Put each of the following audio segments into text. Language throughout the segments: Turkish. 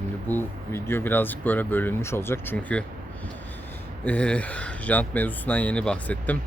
Şimdi bu video birazcık böyle bölünmüş olacak çünkü eee jant mevzusundan yeni bahsettim.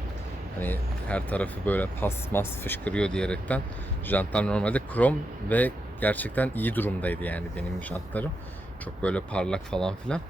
Hani her tarafı böyle pas mas fışkırıyor diyerekten. Jantlar normalde krom ve gerçekten iyi durumdaydı yani benim jantlarım. Çok böyle parlak falan filan.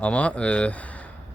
Ama eee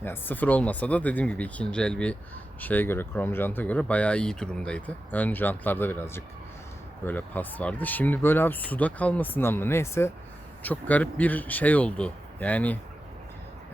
yani sıfır olmasa da dediğim gibi ikinci el bir şeye göre, krom janta göre bayağı iyi durumdaydı. Ön jantlarda birazcık böyle pas vardı. Şimdi böyle abi suda kalmasından mı neyse çok garip bir şey oldu. Yani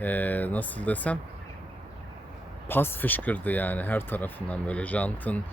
eee, nasıl desem pas fışkırdı yani her tarafından böyle jantın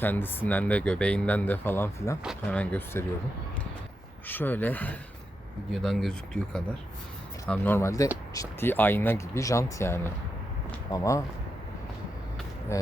kendisinden de göbeğinden de falan filan. Hemen gösteriyorum. Şöyle videodan gözüktüğü kadar. Tam normalde ciddi ayna gibi jant yani. Ama eee,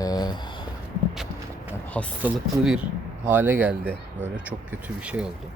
yani hastalıklı bir hale geldi. Böyle çok kötü bir şey oldu.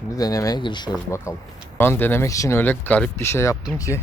Şimdi denemeye girişiyoruz bakalım. Şu an denemek için öyle garip bir şey yaptım ki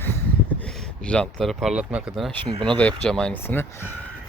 jantları parlatmak adına. Şimdi buna da yapacağım aynısını.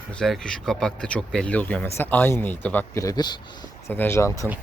Özellikle şu kapakta çok belli oluyor mesela. Aynıydı bak birebir. Zaten jantın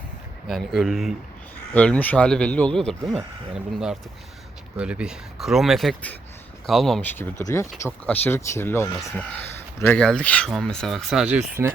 yani öl, ölmüş hali belli oluyordur değil mi? Yani bunda artık böyle bir krom efekt kalmamış gibi duruyor. Çok aşırı kirli olmasına. Buraya geldik. Şu an mesela bak sadece üstüne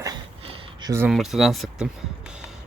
şu zımbırtıdan sıktım.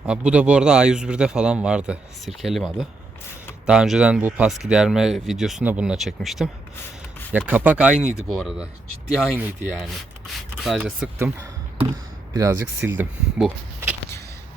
Abi bu da bu arada A101'de falan vardı. Sirkelim adı. Daha önceden bu pas giderme videosunda bununla çekmiştim. Ya kapak aynıydı bu arada. Ciddi aynıydı yani. Sadece sıktım. Birazcık sildim. Bu.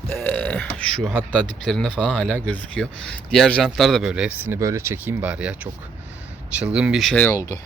Ee, şu hatta diplerinde falan hala gözüküyor. Diğer jantlar da böyle. Hepsini böyle çekeyim bari ya. Çok çılgın bir şey oldu.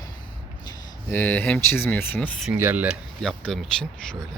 Ee, hem çizmiyorsunuz süngerle yaptığım için şöyle.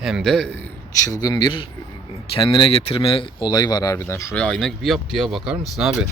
Hem de çılgın bir kendine getirme olayı var harbiden. Şuraya ayna gibi yaptı ya bakar mısın abi?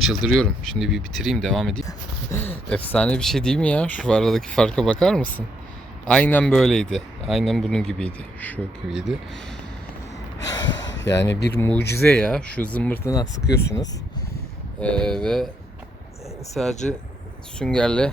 Çıldırıyorum. Şimdi bir bitireyim devam edeyim. Efsane bir şey değil mi ya? Şu aradaki farka bakar mısın? Aynen böyleydi. Aynen bunun gibiydi. Şu gibiydi. Yani bir mucize ya. Şu zımbırtıdan sıkıyorsunuz. Ee, ve sadece süngerle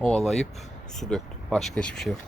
ovalayıp su döktüm. Başka hiçbir şey yok.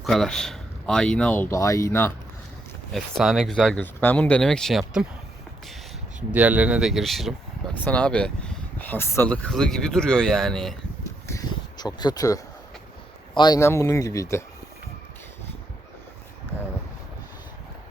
Bu kadar. Ayna oldu. Ayna. Efsane güzel gözüküyor. Ben bunu denemek için yaptım. Şimdi diğerlerine de girişirim. Baksana abi. Hastalıklı gibi duruyor yani. Çok kötü. Aynen bunun gibiydi. Yani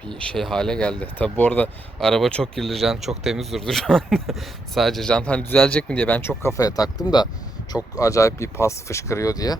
bir şey hale geldi. Tabi bu arada araba çok kirli, jant çok temiz durdu şu anda. Sadece jant hani düzelecek mi diye ben çok kafaya taktım da çok acayip bir pas fışkırıyor diye.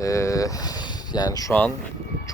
Ee, yani şu an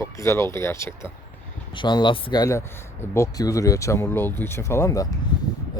çok güzel oldu gerçekten. Şu an lastik hala bok gibi duruyor çamurlu olduğu için falan da.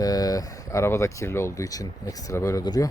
Ee, araba da kirli olduğu için ekstra böyle duruyor.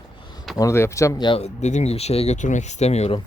Onu da yapacağım. Ya dediğim gibi şeye götürmek istemiyorum.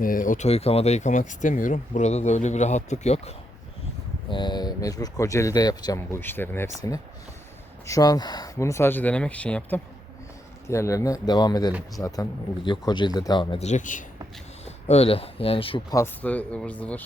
Ee, oto yıkamada yıkamak istemiyorum. Burada da öyle bir rahatlık yok. Ee, mecbur Kocaeli'de yapacağım bu işlerin hepsini. Şu an bunu sadece denemek için yaptım. Diğerlerine devam edelim. Zaten video Kocaeli'de devam edecek. Öyle. Yani şu paslı ıvır zıvır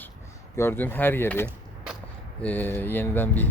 gördüğüm her yeri e, yeniden bir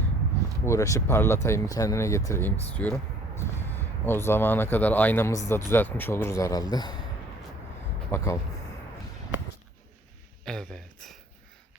uğraşıp parlatayım, kendine getireyim istiyorum. O zamana kadar aynamızı da düzeltmiş oluruz herhalde. Bakalım. Evet.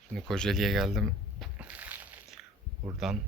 Şimdi Kocaeli'ye geldim. Buradan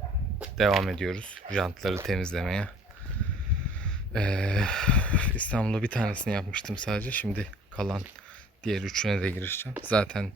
devam ediyoruz. Jantları temizlemeye. Ee, İstanbul'da bir tanesini yapmıştım sadece. Şimdi kalan diğer üçüne de girişeceğim. Zaten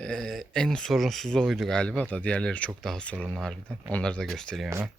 ee, en sorunsuz oydu galiba da diğerleri çok daha sorunlu harbiden. Onları da göstereyim hemen.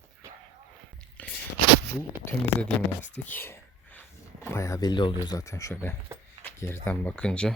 Bu temizlediğim lastik. Bayağı belli oluyor zaten şöyle geriden bakınca.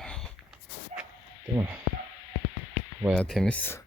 Değil mi? Bayağı temiz.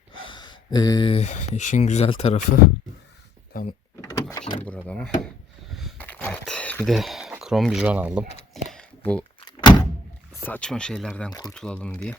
Ee, işin güzel tarafı tam bakayım burada mı? Evet. Bir de krom bijon aldım. Bu saçma şeylerden kurtulalım diye.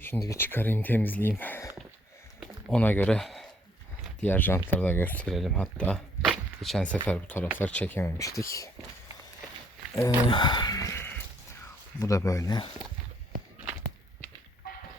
Şimdi bir çıkarayım temizleyeyim. Ona göre diğer jantları da gösterelim. Hatta geçen sefer bu tarafları çekememiştik. Ee, bu da böyle.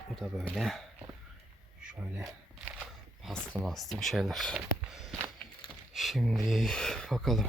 Bu da böyle. Şöyle paslı maslı bir şeyler. Şimdi bakalım.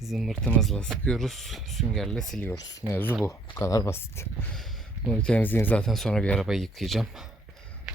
Zımbırtımızla sıkıyoruz. Süngerle siliyoruz. Mevzu bu. Bu kadar basit. Bunu bir temizleyeyim zaten sonra bir arabayı yıkayacağım.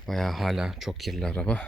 Bayağı hala çok kirli araba.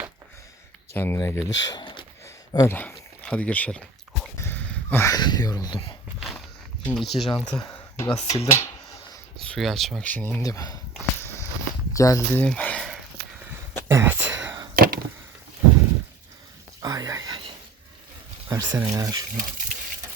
Kendine gelir. Öyle. Hadi girişelim. Ay yoruldum. Şimdi iki jantı biraz sildim. Suyu açmak için indim. Geldim. Evet. Ay ay ay. Versene ya şunu.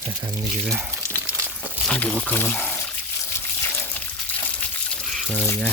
Efendi gibi. Hadi bakalım. Şöyle.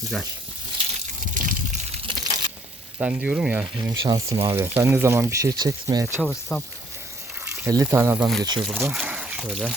Güzel. Ben diyorum ya benim şansım abi. Ben ne zaman bir şey çekmeye çalışsam 50 tane adam geçiyor burada. Şöyle.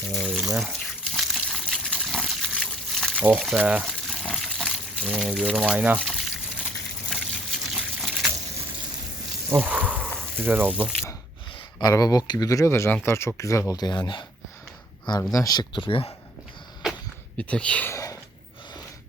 Şöyle. Oh be. Yemin ediyorum ayna. Oh güzel oldu. Araba bok gibi duruyor da jantlar çok güzel oldu yani. Harbiden şık duruyor. Bir tek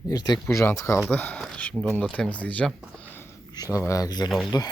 bir tek bu jant kaldı. Şimdi onu da temizleyeceğim. Şu da bayağı güzel oldu.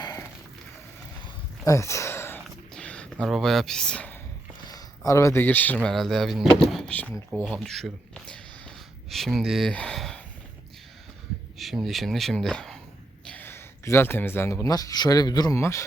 Evet. Araba bayağı pis. Araba da girişirim herhalde ya bilmiyorum. Şimdi oha düşüyorum. Şimdi şimdi şimdi şimdi güzel temizlendi bunlar. Şöyle bir durum var.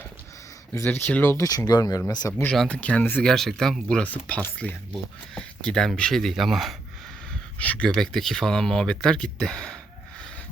Üzeri kirli olduğu için görmüyorum. Mesela bu jantın kendisi gerçekten burası paslı yani. Bu giden bir şey değil ama şu göbekteki falan muhabbetler gitti.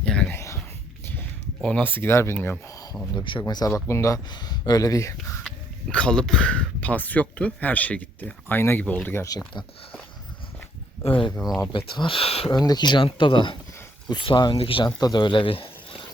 Yani o nasıl gider bilmiyorum. Onda bir şey yok. Mesela bak bunda öyle bir kalıp pas yoktu. Her şey gitti. Ayna gibi oldu gerçekten. Öyle bir muhabbet var. Öndeki jantta da bu sağ öndeki jantta da öyle bir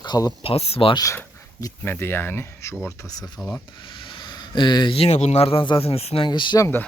kalıp pas var. Gitmedi yani. Şu ortası falan. Ee, yine bunlardan zaten üstünden geçeceğim de.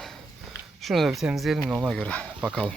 Şunu da bir temizleyelim de ona göre bakalım.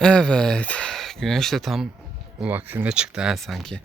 Evet. Güneş de tam vaktinde çıktı ha sanki.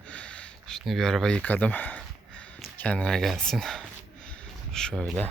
Şimdi bir araba yıkadım. Kendine gelsin. Şöyle.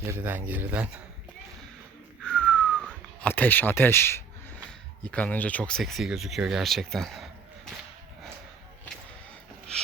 Geriden geriden. Ateş ateş. Yıkanınca çok seksi gözüküyor gerçekten.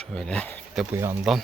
Şöyle bir de bu yandan.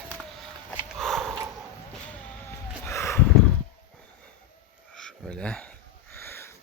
Şöyle.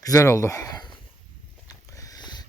Güzel oldu.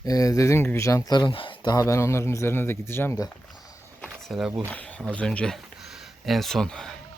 Ee, dediğim gibi jantların daha ben onların üzerine de gideceğim de. Mesela bu az önce en son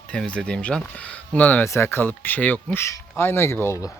temizlediğim jant. Bunda da mesela kalıp bir şey yokmuş. Ayna gibi oldu.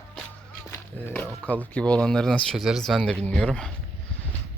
Ee, o kalıp gibi olanları nasıl çözeriz ben de bilmiyorum.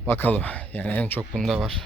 Bakalım. Yani en çok bunda var.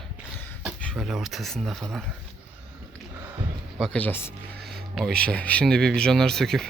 Şöyle ortasında falan. Bakacağız o işe. Şimdi bir vizyonları söküp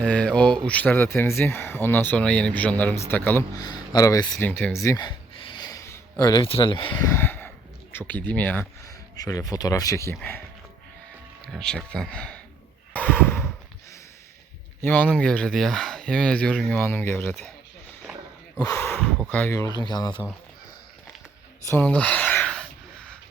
e, o uçları da temizleyeyim. Ondan sonra yeni vizyonlarımızı takalım. Arabayı sileyim temizleyeyim. Öyle bitirelim. Çok iyi değil mi ya? Şöyle fotoğraf çekeyim. Gerçekten. İmanım gevredi ya. Yemin ediyorum imanım gevredi. Of, o kadar yoruldum ki anlatamam. Sonunda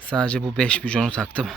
sadece bu 5 biconu taktım.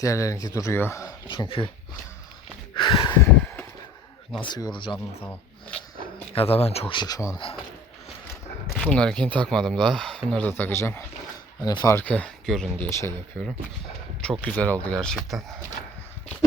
Diğerlerinki duruyor. Çünkü nasıl yorucu anlatamam. Ya da ben çok şişmanım. Bunlarınkini takmadım daha. Bunları da takacağım. Hani farkı görün diye şey yapıyorum. Çok güzel oldu gerçekten.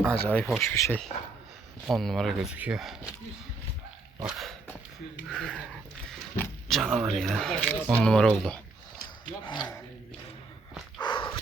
Acayip hoş bir şey. 10 numara gözüküyor. Bak. Canavar ya. 10 numara oldu.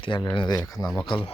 Diğerlerine de yakından bakalım.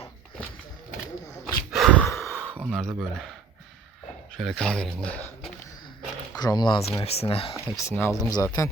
Onlar da böyle. Şöyle kahverengi. Krom lazım hepsine. Hepsini aldım zaten.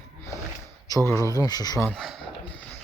Çok yoruldum şu şu an.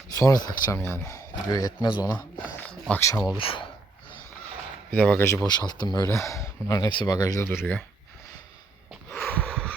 Sonra takacağım yani. Video yetmez ona. Akşam olur. Bir de bagajı boşalttım böyle. Bunların hepsi bagajda duruyor.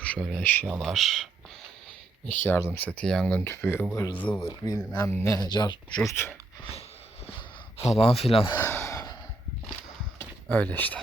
Şöyle eşyalar. İlk yardım seti, yangın tüpü, ıvır zıvır bilmem ne, car curt. Falan filan. Öyle işte.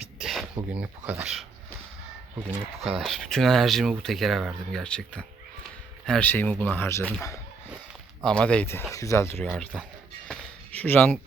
Bitti. Bugünlük bu kadar. Bugünlük bu kadar. Bütün enerjimi bu tekere verdim gerçekten. Her şeyimi buna harcadım. Ama değdi. Güzel duruyor harbiden. Şu can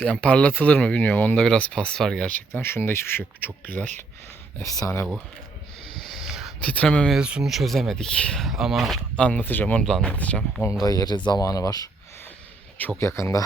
yani parlatılır mı bilmiyorum. Onda biraz pas var gerçekten. Şunda hiçbir şey yok. Çok güzel. Efsane bu. Titreme mevzusunu çözemedik. Ama anlatacağım. Onu da anlatacağım. Onun da yeri zamanı var. Çok yakında.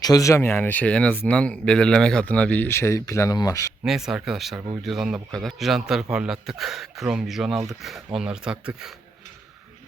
Çözeceğim yani şey en azından belirlemek adına bir şey planım var. Neyse arkadaşlar bu videodan da bu kadar. Jantları parlattık. Krom bijon aldık. Onları taktık.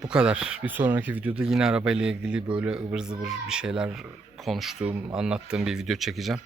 Bu kadar. Bir sonraki videoda yine arabayla ilgili böyle ıvır zıvır bir şeyler konuştuğum, anlattığım bir video çekeceğim.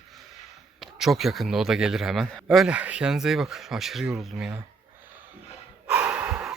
Çok yakında o da gelir hemen. Öyle. Kendinize iyi bakın. Aşırı yoruldum ya.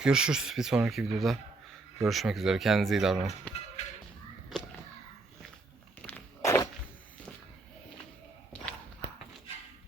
Görüşürüz bir sonraki videoda. Görüşmek üzere. Kendinize iyi davranın.